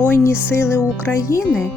Збройні сили України,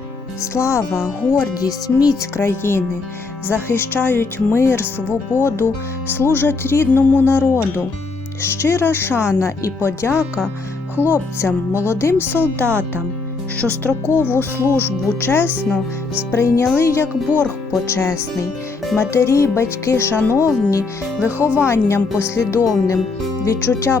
слава, гордість, міць країни, захищають мир, свободу, служать рідному народу. Щира шана і подяка хлопцям, молодим солдатам, що строкову службу чесно сприйняли як борг почесний, матері, батьки шановні, вихованням послідовним, відчуття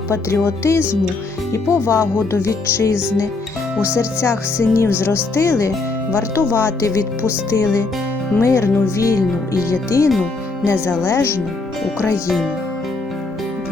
патріотизму і повагу до вітчизни. У серцях синів зростили, вартувати відпустили мирну, вільну і єдину незалежну Україну.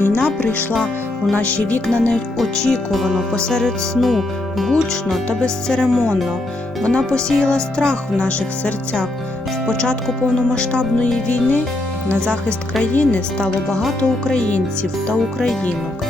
Війна прийшла у наші вікна неочікувано, посеред сну, гучно та безцеремонно. Вона посіяла страх в наших серцях. З початку повномасштабної війни на захист країни стало багато українців та українок.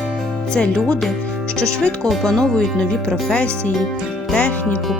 Це люди, що швидко опановують нові професії, техніку,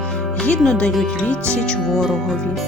гідно дають відсіч ворогові.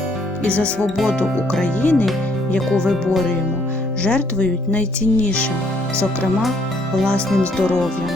І за свободу України, яку виборюємо, жертвують найціннішим, зокрема власним здоров'ям.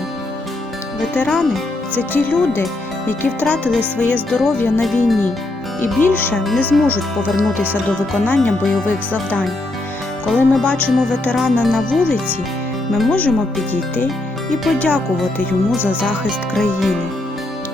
Ветерани це ті люди, які втратили своє здоров'я на війні і більше не зможуть повернутися до виконання бойових завдань. Коли ми бачимо ветерана на вулиці, ми можемо підійти і подякувати йому за захист країни.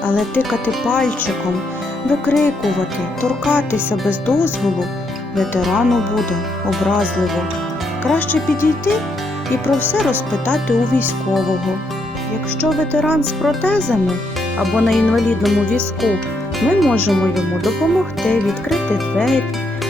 Але тикати пальчиком, викрикувати, торкатися без дозволу ветерану буде образливо. Краще підійти і про все розпитати у військового. Якщо ветеран з протезами або на інвалідному візку, ми можемо йому допомогти відкрити двері,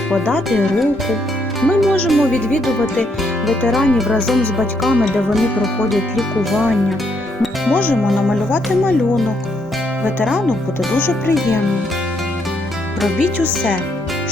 подати руку. Ми можемо відвідувати ветеранів разом з батьками, де вони проходять лікування. Можемо намалювати малюнок. Ветерану буде дуже приємно. Робіть усе,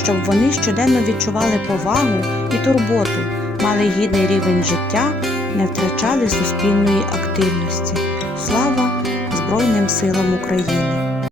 щоб вони щоденно відчували повагу і турботу, мали гідний рівень життя, не втрачали суспільної активності. Слава Збройним силам України!